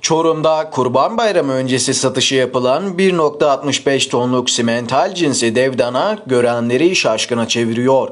Çorum'da Kurban Bayramı öncesi satışı yapılan 1.65 tonluk simental cinsi dev dana görenleri şaşkına çeviriyor.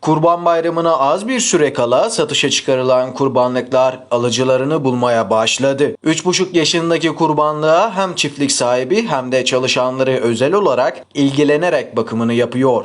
Kurban Bayramı'na az bir süre kala satışa çıkarılan kurbanlıklar alıcılarını bulmaya başladı. 3,5 yaşındaki kurbanlığa hem çiftlik sahibi hem de çalışanları özel olarak ilgilenerek bakımını yapıyor.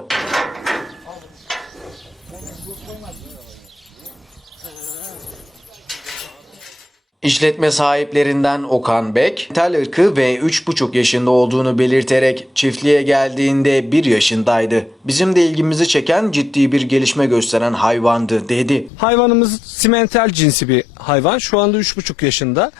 İşletme sahiplerinden Okan Bek, tel ırkı ve 3,5 yaşında olduğunu belirterek çiftliğe geldiğinde 1 yaşındaydı. Bizim de ilgimizi çeken ciddi bir gelişme gösteren hayvandı dedi. Hayvanımız simental cinsi bir hayvan. Şu anda 3,5 yaşında.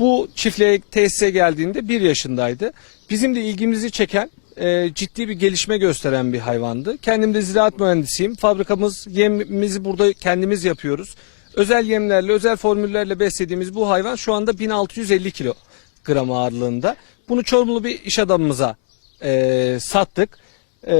Bu çiftliğe tesise geldiğinde 1 yaşındaydı. Bizim de ilgimizi çeken e, ciddi bir gelişme gösteren bir hayvandı. Kendim de ziraat mühendisiyim. Fabrikamız yemimizi burada kendimiz yapıyoruz. Özel yemlerle, özel formüllerle beslediğimiz bu hayvan şu anda 1650 kilogram ağırlığında. Bunu Çorumlu bir iş adamımıza e, sattık. E,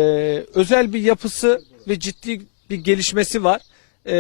özel bir yapısı ve ciddi bir gelişmesi var. E,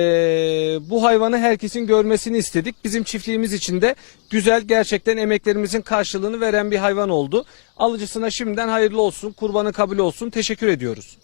bu hayvanı herkesin görmesini istedik. Bizim çiftliğimiz için de güzel gerçekten emeklerimizin karşılığını veren bir hayvan oldu. Alıcısına şimdiden hayırlı olsun, kurbanı kabul olsun. Teşekkür ediyoruz.